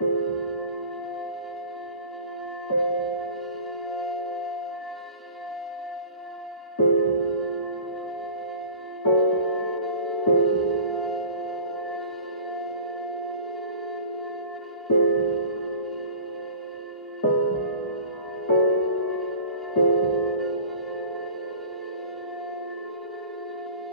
you